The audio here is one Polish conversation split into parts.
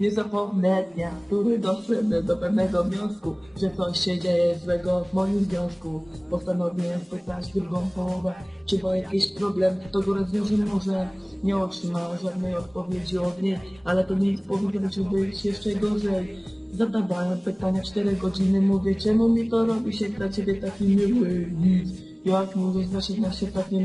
Nie zapomnę dnia, który doszedłem do pewnego wniosku, że coś się dzieje złego w moim związku. Postanowiłem spytać drugą połowę, czy ma jakiś problem, to go rozwiąże może. Nie otrzymałem żadnej odpowiedzi od niej, ale to nic powinno być jeszcze gorzej. Zadawałem pytania 4 godziny, mówię, czemu mi to robi się dla ciebie taki miły? Nic. Jak mówisz, zaczyna się tak nie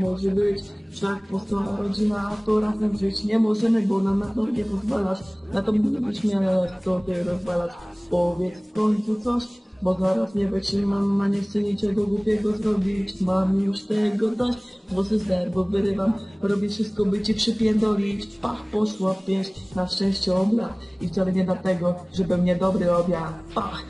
może być. Wszak powstała rodzina, a to razem żyć nie możemy, bo nam na to nie pozwalasz. Na to mówisz mnie, co ty rozwalasz. Powiedz w końcu coś, bo zaraz nie wytrzymam, a nie chcę niczego głupiego zrobić. Mam już tego dość, włosy z nerwów wyrywam. Robię wszystko, by ci przypierdolić. Pach, poszła pięść, na szczęście oblach. I wcale nie dlatego, żebym niedobry objał. Pach,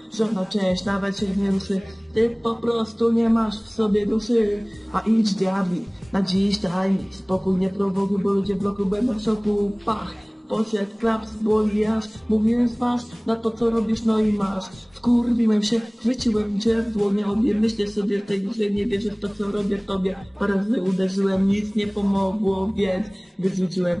żadna część nawet się nie ruszy. Ty po prostu nie masz w sobie duszy. A idź diabli, na dziś daj mi spokój, nie prowokuj, bo ludzie w bloku będą w szoku. Pach, poszedł klaps, boli aż. Mówiłem twarz na to co robisz, no i masz. Wkurwiłem się, chwyciłem cię w dłonie obie Myślę sobie grze, nie wierzę w to co robię tobie. Parę razy uderzyłem, nic nie pomogło Więc wyrzuciłem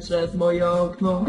przez moje okno.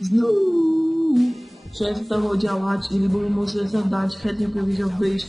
Znów przestało działać i ból muszę zadać Chętnie powiedział wyjść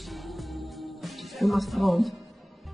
Nie ma stąd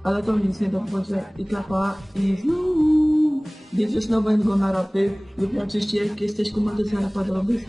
ale to nic nie dochodzi i klapa i znów bierzesz nowego na rapy lub na czyście jak jesteś kumaty z napadrowych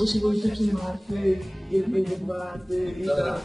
musi być taki martwy jednej dwa razy i Dobra. tak.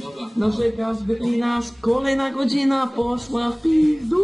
Dobra. narzekasz, wyklinasz, kolejna godzina poszła w pizdu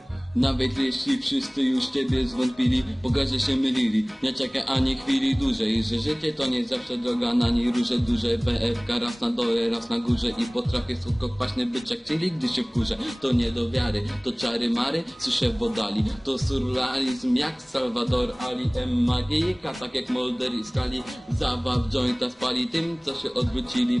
Nawet jeśli wszyscy już ciebie zwątpili, pokaże się mylili. Nie czeka ani chwili dłużej, że życie to nie zawsze droga na niej róże duże. PFK raz na dole, raz na górze i potrafię słodko kwaśny być jak chili, gdy się wkurzę. To nie do wiary, to czary mary, słyszę w oddali. To surrealizm jak Salvador Ali, M. Magika, tak jak Molder i Skali. Zabaw jointa spali tym, co się odwrócili.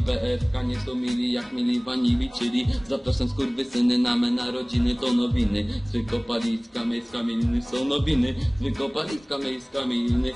PFK nie są mili jak mili wanili, czyli zapraszam skurwysyny na me narodziny, to nowiny. Z wykopaliska miejska mieliny są nowiny. Z wykopaliska miejska mieliny.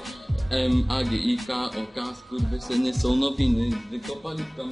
M, A, G, I, K, O, K, skurwysyny są nowiny. Z wykopaliska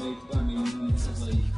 za ich?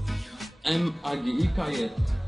M, A, G, I, K jest.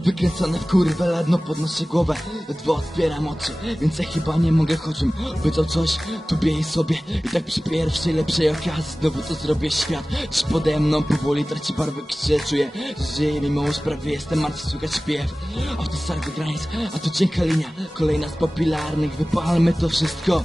Wykręcone w kurwę, ledno podnoszę głowę Ledwo otwieram oczy, więc ja chyba nie mogę choćbym Powiedział coś, tu biej sobie. I tak przy pierwszej lepszej okazji Znowu to zrobię świat. Czy pode mną powoli traci barwy krzyże Czuję, że żyję mimo już prawie jestem martwy Słychać śpiew. Autosarwy granic, a tu cienka linia Kolejna z papilarnych, wypalmy to wszystko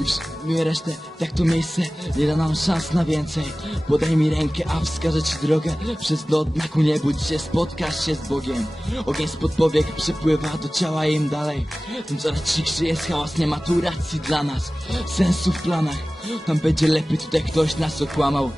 i przyjmuję resztę, tak to miejsce. Nie da nam szans na więcej. Podaj mi rękę, a wskażę ci drogę. Przez dno dna ku niebu dzisiaj spotkasz się z Bogiem. Ogień spod powiek przepływa do ciała im dalej. Tym coraz cichszy jest hałas, nie ma tu racji dla nas. Sensu w planach. Tam będzie lepiej, tutaj ktoś nas okłamał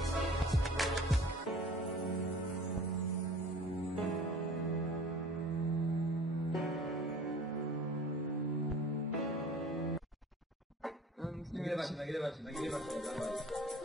Nagrywa się, nagrywa się, nagrywa się, dawaj.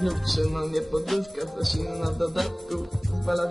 Znów trzyma mnie poduszka, zasilna w dodatku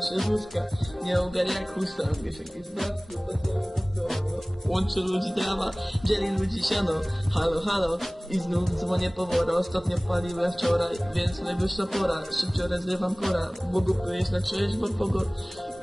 się łóżka, nie ogarnia jak chusta Wiesz jakiś bratku, Łączy ludzi trawa, dzieli ludzi siano. Halo, halo. I znów dzwonię powora Ostatnio paliłem wczoraj, więc najwyższa pora. Szybciej rozrywam kora. Bogu jest na trzeźwo pogod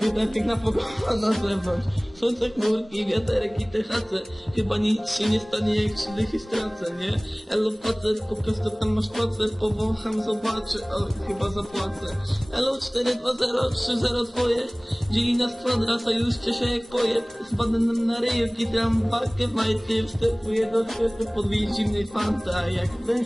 Jedna piękna pogoda na zewnątrz Słońce, chmurki, wiaterek i THC Chyba nic się nie stanie jak trzy dychy stracę, nie? Elo facet, pokaż co tam masz spacer Powącham, zobaczę, o chyba zapłacę. Elo 42030 twoje. Dzieli nas kwadrat, a już cieszę jak pojeb Spadnę na ryjówki, tram walkę w majty Wstępuję do sklepu pod zimnej fanta Jak ty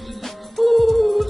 Uuu.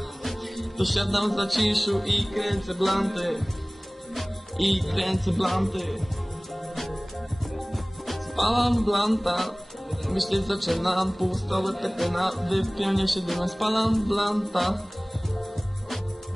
To siadam za ciszu i kręcę blanty I kręcę blanty. Spalam blanta. Myślę zaczynam Półstałe tetyna Wypełnia się dymem Spalam blanta.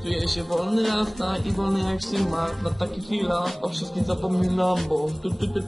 Czuję się wolny jasna i wolny jak ślimak Na takich chwilach o wszystkim zapominam Bo tu, tu, tu.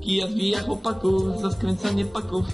Kija zwija chłopaków Za skręcanie paków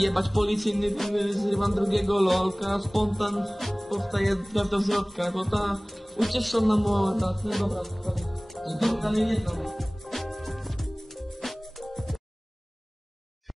Jebać policyjny zrywam drugiego lolka. Spontan powstaje w zwrotkach Bo ta ucieszona młoda No dobra, dobra, ale nie